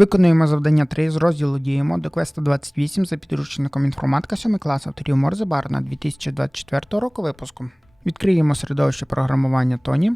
Виконуємо завдання 3 з розділу Діємо до квесту 28 за підручником інформатика 7 клас авторів Морзе Барна 2024 року випуску. Відкриємо середовище програмування Тоні.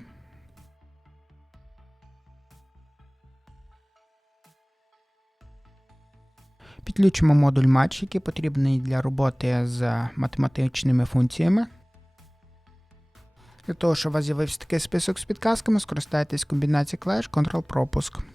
Підключимо модуль матч, який потрібний для роботи з математичними функціями. Для того, щоб у вас з'явився такий список з підказками, скористайтесь комбінацією клавіш Ctrl-пропуск.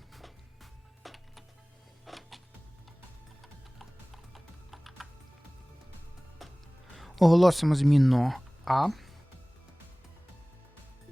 Оголосимо змінну А.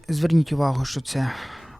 Зверніть увагу, що це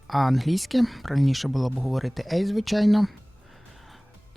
А англійське. Правильніше було б говорити A, звичайно.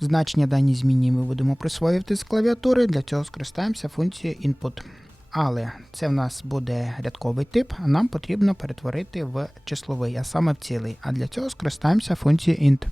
Значення даній зміні ми будемо присвоювати з клавіатури. Для цього скористаємося функцією input. Але це в нас буде рядковий тип, а нам потрібно перетворити в числовий, а саме в цілий. А для цього скористаємося функцією int.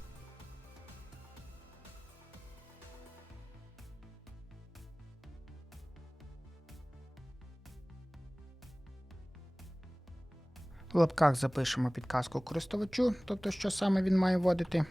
В лапках запишемо підказку користувачу, тобто що саме він має вводити.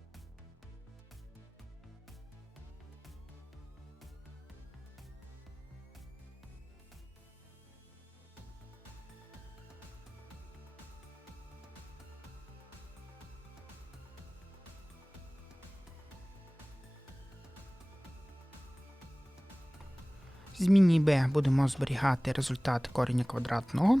Змінній b будемо зберігати результат кореня квадратного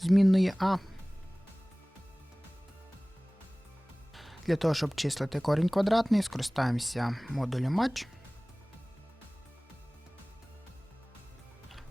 змінної а. Для того, щоб числити корінь квадратний, скористаємося модулем match.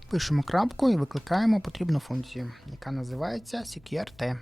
Пишемо крапку і викликаємо потрібну функцію, яка називається CQRT.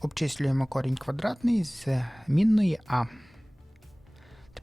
Обчислюємо корінь квадратний з змінної а.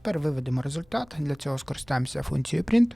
Тепер виведемо результат. Для цього скористаємося функцією print.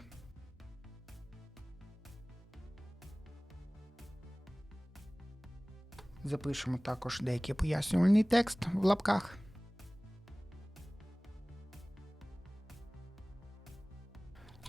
Запишемо також деякий пояснювальний текст в лапках.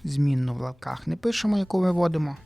Змінну в лапках не пишемо, яку виводимо.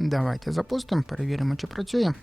Давайте запустимо, перевіримо, чи працює.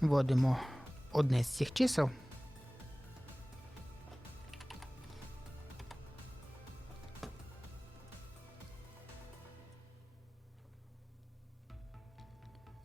Вводимо одне з цих чисел.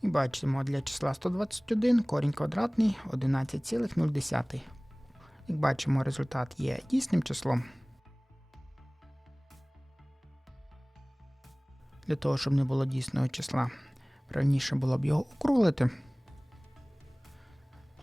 І бачимо для числа 121 корінь квадратний 11,0. Як бачимо, результат є дійсним числом. Для того, щоб не було дійсного числа, правильніше було б його округлити.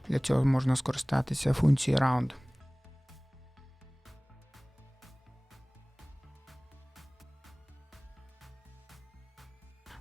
Для цього можна скористатися функцією round.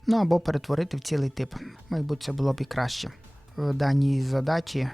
Ну або перетворити в цілий тип. Мабуть, це було б і краще. В даній задачі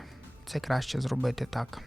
це краще зробити так.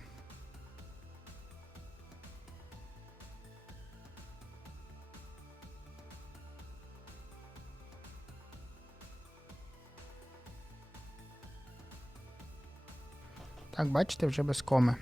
Так, бачите, вже без коми.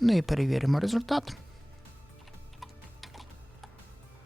Ну і перевіримо результат.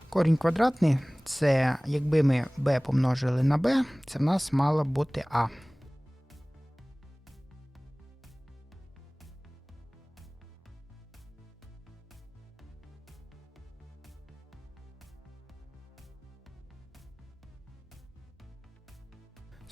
Корінь квадратний це якби ми b помножили на b, це в нас мало бути a.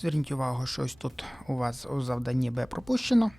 Зверніть увагу, що ось тут у вас у завданні B пропущено.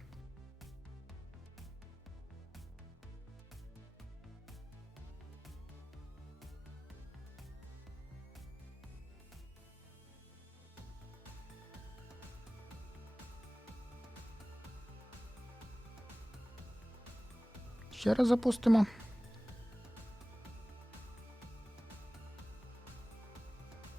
Ще раз запустимо.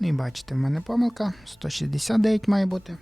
Ну і бачите, в мене помилка. 169 має бути.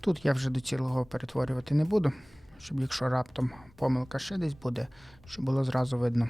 Тут я вже до цілого перетворювати не буду, щоб якщо раптом помилка ще десь буде, щоб було зразу видно.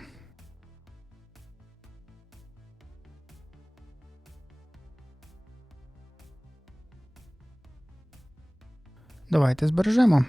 Давайте збережемо.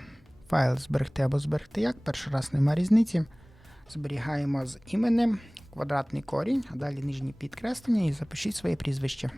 Файл зберегти або зберегти як. Перший раз нема різниці. Зберігаємо з іменем квадратний корінь, а далі нижні підкреслення і запишіть своє прізвище.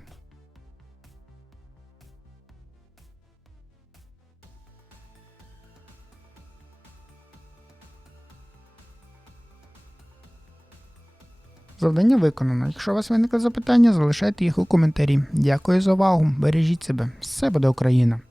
Завдання виконано. Якщо у вас виникли запитання, залишайте їх у коментарі. Дякую за увагу. Бережіть себе. Все буде Україна!